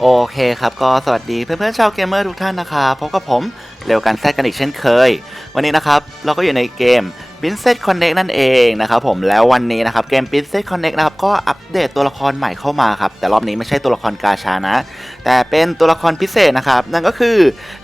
โอเคครับ ก็สวัสดีเพื่อนๆชาวเกมเมอร์ทุกท่านนะครับพบกับผมเร็วกันแซดกันอีกเช่นเคย วันนี้นะครับ เราก็อยู่ในเกม b i n s e t Connect นั่นเองนะครับผมแล้ววันนี้นะครับ เกม b i n s e t Connect นะครับ ก็อัปเดตตัวละครใหม่เข้ามาครับ แต่รอบนี้ไม่ใช่ตัวละครกาชานะ แต่เป็นตัวละครพิเศษนะครับ นั่นก็คือ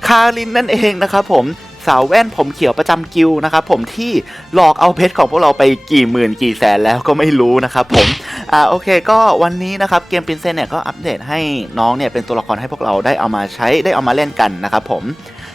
คารินนั่นเองนะครับผม สาวแว่นผมเขียวประจำกิลนะครับผมที่หลอกเอาเพชรของพวกเราไปกี่หมื่นกี่แสนแล้วก็ไม่รู้นะครับผมอ่าโอเค ก็วันนี้นะครับเกมปรินเซนเนี่ยก็อัปเดตให้น้องเนี่ยเป็นตัวละครให้พวกเราได้เอามาใช้ได้เอามาเล่นกันนะครับผม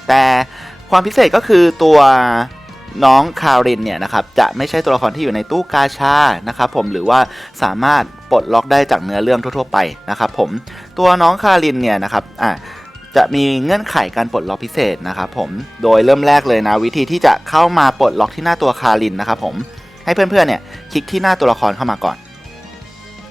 แต่ความพิเศษก็คือตัวน้องคารินเนี่ยนะครับจะไม่ใช่ตัวละครที่อยู่ในตู้กาชานะครับผมหรือว่าสามารถปลดล็อกได้จากเนื้อเรื่องทั่ว ๆ ไปนะครับผมตัวน้องคารินเนี่ยนะครับอ่า จะมีเงื่อนไขการปลดล็อกพิเศษนะครับผม โดยเริ่มแรกเลยนะ วิธีที่จะเข้ามาปลดล็อกที่หน้าตัวคารินนะครับผม ให้เพื่อนๆเนี่ยคลิกที่หน้าตัวละครเข้ามาก่อน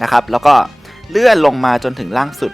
นะครับ แล้วก็เลื่อนลงมาจนถึงล่างสุด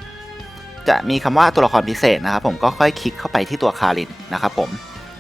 จะมีคำว่าตัวละครพิเศษนะครับผม ก็ค่อยคลิกเข้าไปที่ตัวคารินนะครับผม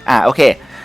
อ่าโอเค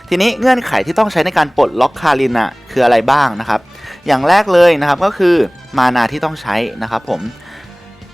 ทีนี้เงื่อนไขที่ต้องใช้ในการปลดล็อกคารินอะคืออะไรบ้างนะครับ อย่างแรกเลยนะครับก็คือมานาที่ต้องใช้นะครับผม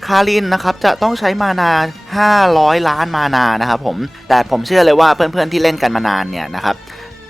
คารินนะครับจะต้องใช้มานา 500 ล้านมานานะครับผม แต่ผมเชื่อเลยว่าเพื่อนๆที่เล่นกันมานานเนี่ยนะครับ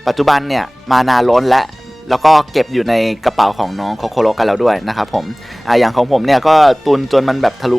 ปัจจุบันเนี่ยมานาล้นและแล้วก็เก็บอยู่ในกระเป๋าของน้องโคโคโรกันแล้วด้วยนะครับผมอ่าอย่างของผมเนี่ยก็ตุนจนมันแบบทะลุ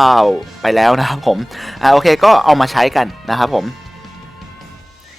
999 ไปแล้วนะครับผมอ่าโอเคก็เอามาใช้กันนะครับผม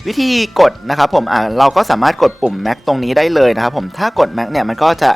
วิธีกดนะครับผมอ่าเราก็สามารถกดปุ่มแม็กตรงนี้ได้เลยนะครับผมถ้ากดแม็กเนี่ยมันก็จะ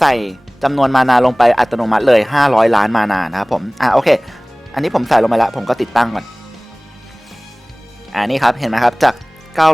ใส่ จำนวนมานาลงไปอัตโนมัติเลย 500 ล้านมานานะครับผมอ่าโอเค อันนี้ผมใส่ลงไปแล้วผมก็ติดตั้งก่อนอ่านี่ครับเห็นไหมครับจาก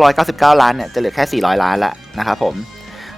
999 ล้านเนี่ยจะเหลือแค่ 400 ล้านละนะครับผม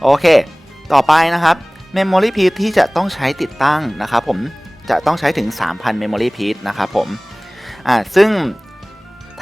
โอเค ต่อไปนะครับ Memory p i e c ที่จะต้องใช้ติดตั้งนะครับผมจะต้องใช้ถึง 3,000 Memory p i e c นะครับผมอ่าซึ่ง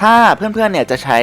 ถ้าเพื่อนๆเนี่ยจะใช้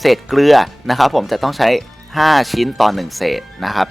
เศษเกลือนะครับผมจะต้องใช้ 5 ชิ้นต่อ 1 เศษนะครับ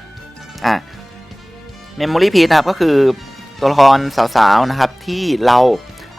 อ่า Memory Piece นะครับก็คือตัวละครสาวๆนะครับที่เรา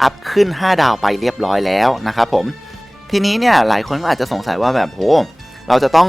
อัพขึ้น 5 ดาวไปเรียบร้อยแล้วนะครับผมทีนี้เนี่ยหลายคนก็อาจจะสงสัยว่าแบบโหเราจะต้อง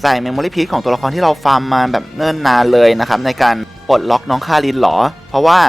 ใส่ Memory Piece ของตัวละครที่เราฟาร์มมาแบบเนิ่นนานเลยนะครับในการปลดล็อกน้องคารินหรอ เพราะว่า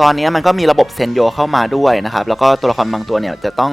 ตอนนี้มันก็มีระบบเซนโยเข้ามาด้วยนะครับแล้วก็ตัวละครบางตัวเนี่ยจะต้อง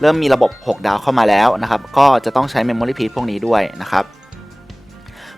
เริ่มมีระบบ 6 ดาวเข้ามาแล้วนะครับก็จะต้องใช้ Memory Piece พวกนี้ด้วยนะครับ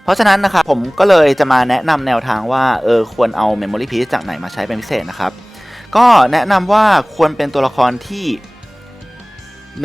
เพราะฉะนั้นนะครับผมก็เลยจะมาแนะนำแนวทางว่าเออควรเอา Memory Piece จากไหนมาใช้เป็นพิเศษนะครับ ก็แนะนำว่าควรเป็นตัวละครที่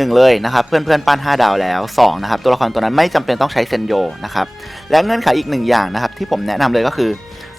1 เลยนะครับ เพื่อนๆปั้น 5 ดาวแล้ว2นะครับตัวละครตัวนั้นไม่จำเป็นต้องใช้เซนโยนะครับและเงื่อนไขอีกหนึ่งอย่างนะครับที่ผมแนะนำเลยก็คือ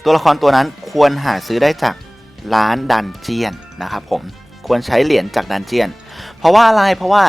ตัวละครตัวนั้นควรหาซื้อได้จากร้านดันเจียนนะครับผมควรใช้เหรียญจากดันเจียน เพราะว่าอะไรเพราะว่า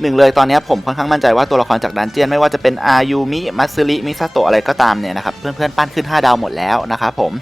หนึ่งเลยตอนนี้ผมค่อนข้างมั่นใจว่าตัวละครจากดันเจียนไม่ว่าจะเป็นอายุมิมัตสึริมิซาโตะอะไรก็ตามเนี่ยนะครับเพื่อนๆปั้นขึ้น 5 ดาวหมดแล้วนะครับผม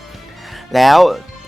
แล้ว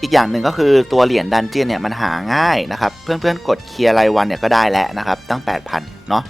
อีกอย่างหนึ่งก็คือตัวเหรียญดันเจียนเนี่ยมันหาง่ายนะครับเพื่อนๆกดเคลียร์รายวันเนี่ยก็ได้แล้วนะครับตั้ง 8,000เนาะ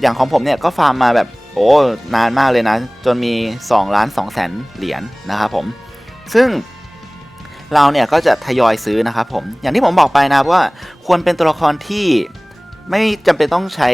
อย่างของผมเนี่ยก็ฟาร์มมาแบบโอ้นานมากเลยนะ จนมี2ล้าน2แสนเหรียญนะครับผมซึ่งเราเนี่ยก็จะทยอยซื้อนะครับผมอย่างที่ผมบอกไปนะว่าควรเป็นตัวละครที่ ไม่จำเป็นต้องใช้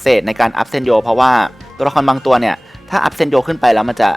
เศษในการอัพเซนโยเพราะว่าตัวละครบางตัวเนี่ยถ้าอัพเซนโยขึ้นไปแล้วมันจะ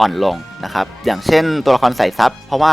อ่อนลงนะครับอย่างเช่นตัวละครใส่ซับเพราะว่า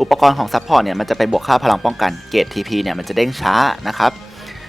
อุปกรณ์ของซับพอร์ตเนี่ยมันจะไปบวกค่าพลังป้องกันเกรด TP เนี่ยมันจะเด้งช้านะครับ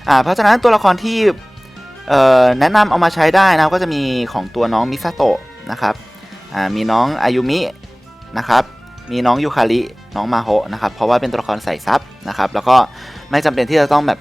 อ่าเพราะฉะนั้นตัวละครที่แนะนำเอามาใช้ได้นะก็จะมีของตัวน้องมิซาโตะนะครับอ่ามีน้องอายุมินะครับมีน้องยูคาริน้องมาโฮะนะครับเพราะว่าเป็นตัวละครใส่ซับนะครับแล้วก็ไม่จำเป็นที่จะต้องแบบ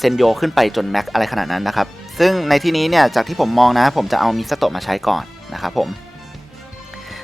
เซนโยขึ้นไปจนแม็กอะไรขนาดนั้นนะครับ ซึ่งในที่นี้เนี่ยจากที่ผมมองนะ ผมจะเอามิสโตะมาใช้ก่อนนะครับผม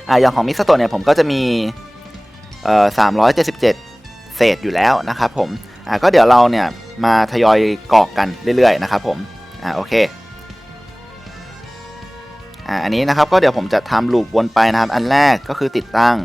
อ่าอย่างของมิสโตะเนี่ยผมก็จะมีเอ่อ377เศษอยู่แล้วนะครับผมอ่าก็เดี๋ยวเราเนี่ยมาทยอยกรอกกันเรื่อยๆนะครับผมอ่าโอเคอ่าอันนี้นะครับก็เดี๋ยวผมจะทำลูปวนไปนะครับ อันแรกก็คือติดตั้ง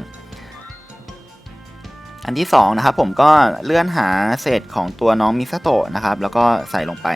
อันที่2นะครับผมก็เลื่อนหาเศษของตัวน้องมิซาโตะนะครับ แล้วก็ใส่ลงไป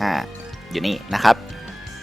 อ่า อยู่นี่นะครับ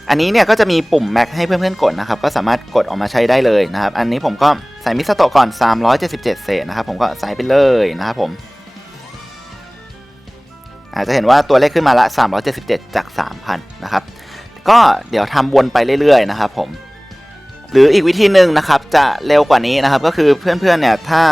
อันนี้เนี่ยก็จะมีปุ่มแม็กให้เพื่อนๆกดนะครับ ก็สามารถกดออกมาใช้ได้เลยนะครับ อันนี้ผมก็ใส่มิซาโตะก่อน 377 เศษนะครับ ผมก็ใส่ไปเลยนะครับผมอาจจะเห็นว่าตัวเลขขึ้นมาละ 377 จาก 3,000 นะครับ ก็เดี๋ยวทำวนไปเรื่อยๆ นะครับผม หรืออีกวิธีหนึ่งนะครับจะเร็วกว่านี้นะครับก็คือเพื่อนๆเนี่ยถ้า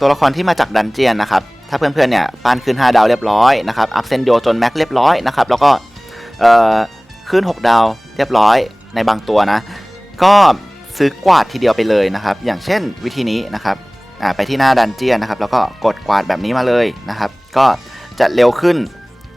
ตัวละครที่มาจากดันเจียนนะครับถ้าเพื่อนๆเนี่ยปานขึ้น 5 ดาวเรียบร้อยนะครับอัพเซนโยจนแม็กเรียบร้อยนะครับแล้วก็เอ่อขึ้น 6 ดาวเรียบร้อยในบางตัวนะ ก็ซื้อกวาดทีเดียวไปเลยนะครับ อย่างเช่นวิธีนี้นะครับอ่าไปที่หน้าดันเจียนนะครับ แล้วก็กดกวาดแบบนี้มาเลยนะครับ ก็จะเร็วขึ้น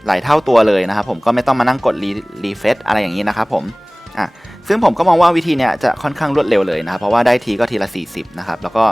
หลายเท่าตัวเลยนะครับ ผมก็ไม่ต้องมานั่งกดรีรีเฟซอะไรอย่างนี้นะครับผม อะซึ่งผมก็มองว่าวิธีเนี้ยจะค่อนข้างรวดเร็วเลยนะครับเพราะว่าได้ทีก็ทีละ 40 นะครับ แล้วก็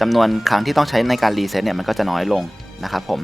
จำนวนครั้งที่ต้องใช้ในการรีเซ็ตเนี่ยมันก็จะน้อยลงนะครับผม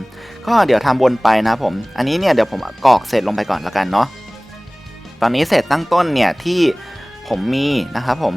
ก็เดี๋ยวทำวนไปนะครับผม อันนี้เนี่ยเดี๋ยวผมกรอกเสร็จลงไปก่อนละกันเนาะตอนนี้เสร็จตั้งต้นเนี่ยที่ผมมีนะครับผม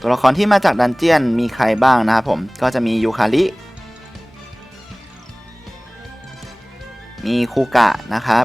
ตัวละครที่มาจากดันเจียนมีใครบ้างนะครับผมก็จะมียูคาริมีคูกะนะครับ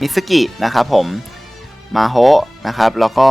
มิสกินะครับผมมาโฮนะครับแล้วก็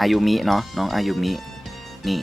อายุมิเนาะน้องอายุมินี่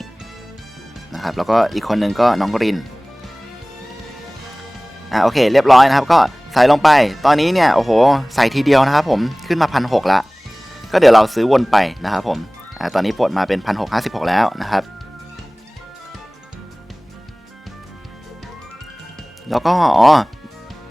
นะครับแล้วก็อีกคนนึงก็น้องรินอะโอเคเรียบร้อยนะครับ ก็ใส่ลงไป ตอนนี้เนี่ยโอ้โหใส่ทีเดียวนะครับผมขึ้นมาพันหกละก็เดี๋ยวเราซื้อวนไปนะครับผมอ่าตอนนี้ปลดมาเป็น1656แล้วนะครับ แล้วก็อ๋อ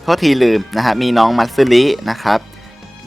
ทษทีลืมนะฮะมีน้องมัตสึรินะครับ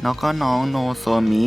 แล้วก็น้องโนโซมิ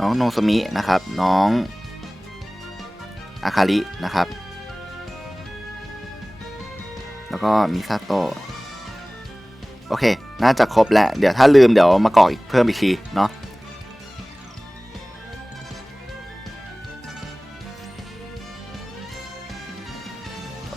น้องโนโซมินะครับ น้องอาคารินะครับ แล้วก็มิซาโตะโอเค น่าจะครบแล้ว เดี๋ยวถ้าลืมเดี๋ยวมากรอกอีกเพิ่มอีกทีเนาะ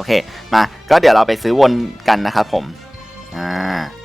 เค มา ก็เดี๋ยวเราไปซื้อวนกันนะครับผม อ่า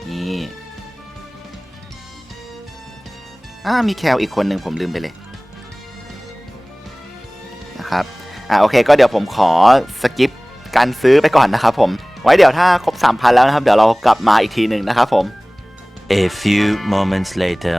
นี่ อ่า มีแคลอีกคนหนึ่งผมลืมไปเลย นะครับ อ่า โอเค ก็เดี๋ยวผมขอสกิปการซื้อไปก่อนนะครับผม ไว้เดี๋ยวถ้าครบ 3,000 แล้วนะครับ เดี๋ยวเรากลับมาอีกทีหนึ่งนะครับผม A few moments later.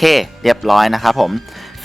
เคเรียบร้อยนะครับผม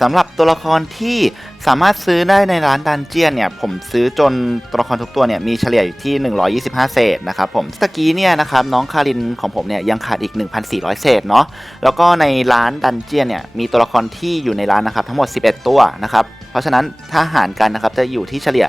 สำหรับตัวละครที่สามารถซื้อได้ในร้านดันเจียนเนี่ยผมซื้อจนตัวละครทุกตัวเนี่ยมีเฉลี่ยอยู่ที่ 125 เศษนะครับผมตะกี้เนี่ยนะครับน้องคารินของผมเนี่ยยังขาดอีก 1,400 เศษเนาะแล้วก็ในร้านดันเจียนเนี่ยมีตัวละครที่อยู่ในร้านนะครับทั้งหมด 11 ตัวนะครับเพราะฉะนั้นถ้าหารกันนะครับจะอยู่ที่เฉลี่ย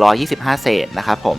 125 เศษนะครับผม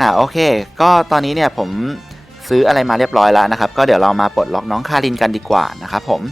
อ่าโอเค ก็ตอนนี้เนี่ยผมซื้ออะไรมาเรียบร้อยแล้วนะครับก็เดี๋ยวเรามาปลดล็อกน้องคารินกันดีกว่านะครับผม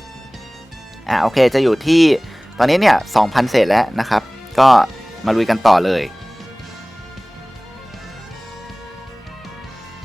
อ่าโอเคจะอยู่ที่ตอนนี้เนี่ย2,000 เศษแล้วนะครับ ก็มาลุยกันต่อเลย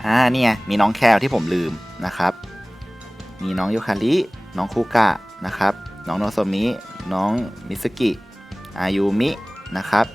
อ่าเนี่ยมีน้องแคลที่ผมลืมนะครับ มีน้องยูคาริน้องคูกะนะครับ น้องโนโซมิน้องมิสกิอายุมินะครับ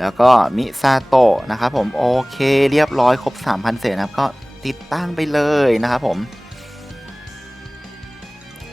แล้วก็มิซาโตะนะครับผมโอเคเรียบร้อยครบ 3,000 เศษนะครับ ก็ติดตั้งไปเลยนะครับผม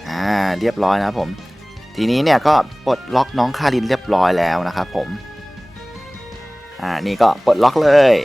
อ่าเรียบร้อยนะครับผม ทีนี้เนี่ยก็ปลดล็อกน้องคารินเรียบร้อยแล้วนะครับผม อ่านี่ก็ปลดล็อกเลย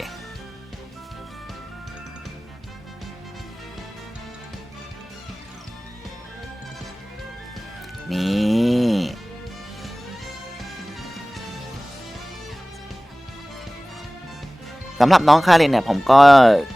นี่สำหรับน้องคารินเนี่ยผมก็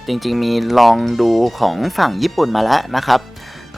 จริงๆมีลองดูของฝั่งญี่ปุ่นมาแล้วนะครับ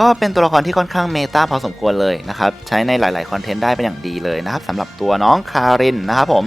ก็เป็นตัวละครที่ค่อนข้างเมตาพอสมควรเลยนะครับ ใช้ในหลาย ๆ คอนเทนต์ได้เป็นอย่างดีเลยนะครับสำหรับตัวน้องคารินนะครับผม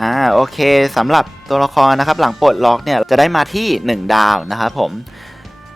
อ่าโอเคสำหรับตัวละครนะครับหลังปลดล็อกเนี่ยจะได้มาที่ 1 ดาวนะครับผม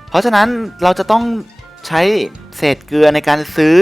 เพราะฉะนั้นเราจะต้องใช้เศษเกลือในการซื้อ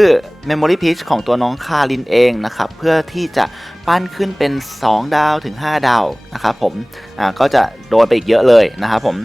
Memory Piece ของตัวน้องคารินเองนะครับ เพื่อที่จะปั้นขึ้นเป็น 2 ดาวถึง 5 ดาวนะครับผมอ่าก็จะโดนไปอีกเยอะเลยนะครับผม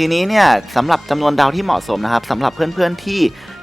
ทีนี้เนี่ยสำหรับจำนวนดาวที่เหมาะสมนะครับสำหรับเพื่อนๆที่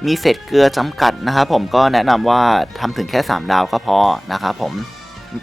มีเศษเกลือจำกัดนะครับผมก็แนะนำว่าทำถึงแค่ 3 ดาวก็พอนะครับผม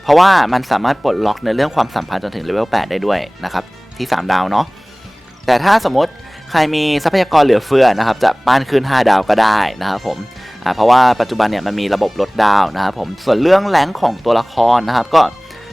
เพราะว่ามันสามารถปลดล็อกในเรื่องความสัมพันธ์จนถึงเลเวล8ได้ด้วยนะครับที่ 3 ดาวเนาะแต่ถ้าสมมติใครมีทรัพยากรเหลือเฟือนะครับจะปั้นขึ้น 5 ดาวก็ได้นะครับผมเพราะว่าปัจจุบันเนี่ยมันมีระบบลดดาวนะครับผมส่วนเรื่องแรงของตัวละครนะครับก็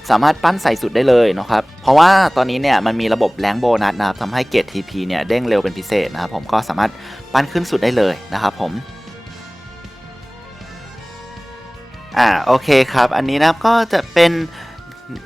สามารถปั้นใส่สุดได้เลยนะครับ เพราะว่าตอนนี้เนี่ยมันมีระบบแรงโบนัสนะครับทำให้เกรด TP เนี่ยเด้งเร็วเป็นพิเศษนะครับผมก็สามารถปั้นขึ้นสุดได้เลยนะครับผมอ่าโอเคครับ อันนี้นะครับก็จะเป็น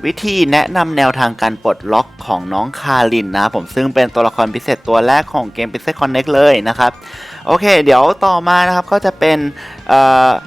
วิธีแนะนำแนวทางการปลดล็อกของน้องคารินนะครับผมซึ่งเป็นตัวละครพิเศษตัวแรกของเกม p i x e l Connect เลยนะครับ โอเค เดี๋ยวต่อมานะครับก็จะเป็น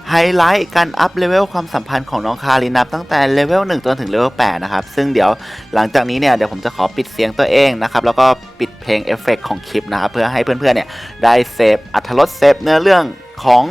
ไฮไลท์การอัพเลเวลความสัมพันธ์ของน้องคารินับตั้งแต่เลเวล1จนถึงเลเวล8นะครับ ซึ่งเดี๋ยวหลังจากนี้เนี่ยเดี๋ยวผมจะขอปิดเสียงตัวเองนะครับ แล้วก็ปิดเพลงเอฟเฟกของคลิปนะครับ เพื่อให้เพื่อนๆเนี่ยได้เซฟอัธรสเซฟเนื้อเรื่องของ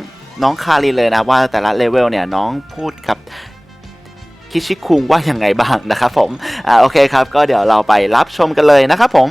น้องคารินเลยนะว่าแต่ละเลเวลเนี่ยน้องพูดกับคิชิคุงว่ายังไงบ้างนะครับผมอ่าโอเคครับก็เดี๋ยวเราไปรับชมกันเลยนะครับผม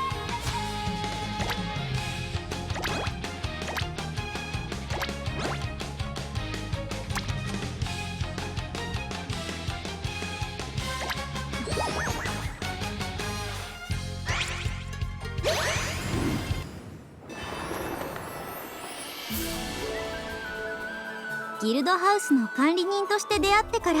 ギルドハウスの管理人として出会ってから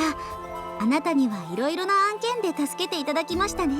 あなたにはいろいろな案件で助けていただきましたね。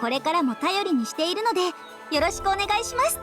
これからも頼りにしているのでよろしくお願いします。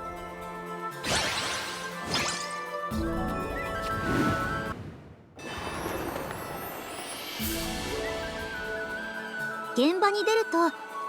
現場に出ると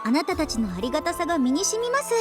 あなたたちのありがたさが身に染みます。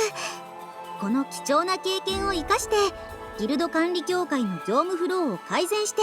この貴重な経験を生かしてギルド管理協会の業務フローを改善して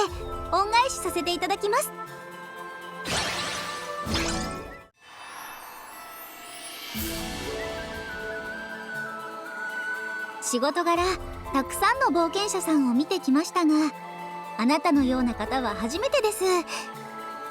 恩返しさせていただきます。仕事柄たくさんの冒険者さんを見てきましたがあなたのような方は初めてです。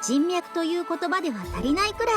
人脈という言葉では足りないくらい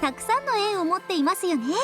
たくさんの縁を持っていますよね。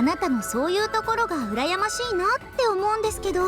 あなたのそういうところが羨ましいなって思うんですけど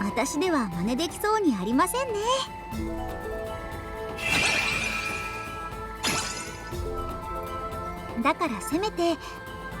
私では真似できそうにありませんね。だからせめて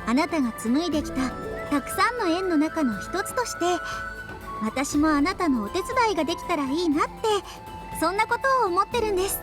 あなたが紡いできたたくさんの縁の中の一つとして私もあなたのお手伝いができたらいいなってそんなことを思ってるんです。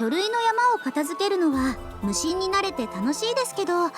書類の山を片付けるのは無心になれて楽しいですけど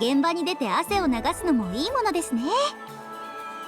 現場に出て汗を流すのもいいものですね。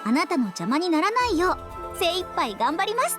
あなたの邪魔にならないよう精一杯頑張ります。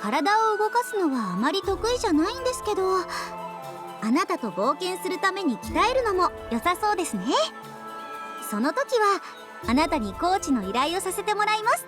体を動かすのはあまり得意じゃないんですけどあなたと冒険するために鍛えるのも良さそうですね。その時はあなたにコーチの依頼をさせてもらいます。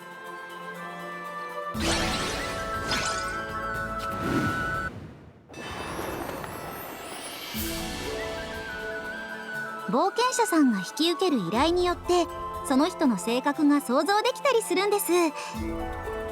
冒険者さんが引き受ける依頼によってその人の性格が想像できたりするんです。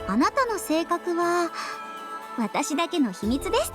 あなたの性格は私だけの秘密です。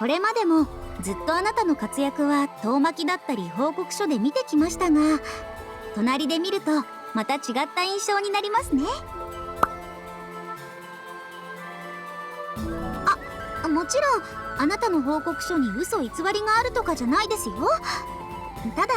これまでもずっとあなたの活躍は遠巻きだったり報告書で見てきましたが隣で見るとまた違った印象になりますね。あもちろんあなたの報告書に嘘偽りがあるとかじゃないですよ。ただ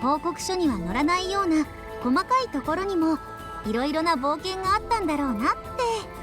報告書には載らないような細かいところにもいろいろな冒険があったんだろうなって。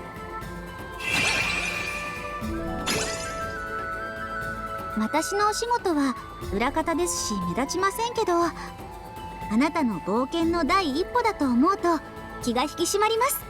私のお仕事は裏方ですし目立ちませんけどあなたの冒険の第一歩だと思うと気が引き締まります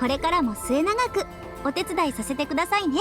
これからも末永くお手伝いさせてくださいね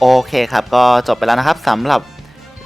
โอเคครับก็จบไปแล้วนะครับสำหรับ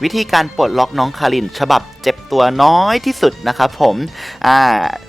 วิธีการปลดล็อกน้องคารินฉบับเจ็บตัวน้อยที่สุดนะครับผมอ่า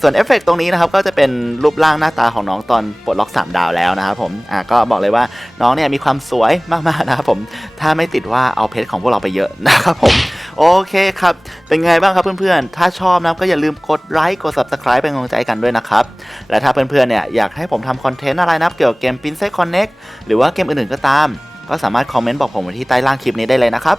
ส่วนเอฟเฟกต์ตรงนี้นะครับก็จะเป็นรูปร่างหน้าตาของน้องตอนปลดล็อก 3 ดาวแล้วนะครับผมอ่าก็บอกเลยว่าน้องเนี่ยมีความสวยมากๆนะครับผมถ้าไม่ติดว่าเอาเพชรของพวกเราไปเยอะนะครับผมโอเคครับ เป็นไงบ้างครับเพื่อนๆ ถ้าชอบนะก็อย่าลืมกดไลค์กด subscribe เป็นกำลังใจกันด้วยนะครับ และถ้าเพื่อนๆเนี่ยอยากให้ผมทำคอนเทนต์อะไรนับเกี่ยวกับเกม Princess Connect หรือว่าเกมอื่นๆก็ตาม ก็สามารถคอมเมนต์บอกผมไว้ที่ใต้ล่างคลิปนี้ได้เลยนะครับ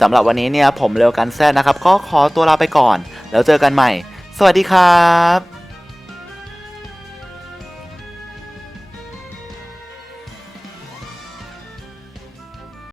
สำหรับวันนี้เนี่ยผมเร็วกันแซดนะครับ ก็ขอตัวลาไปก่อน แล้วเจอกันใหม่ สวัสดีครับ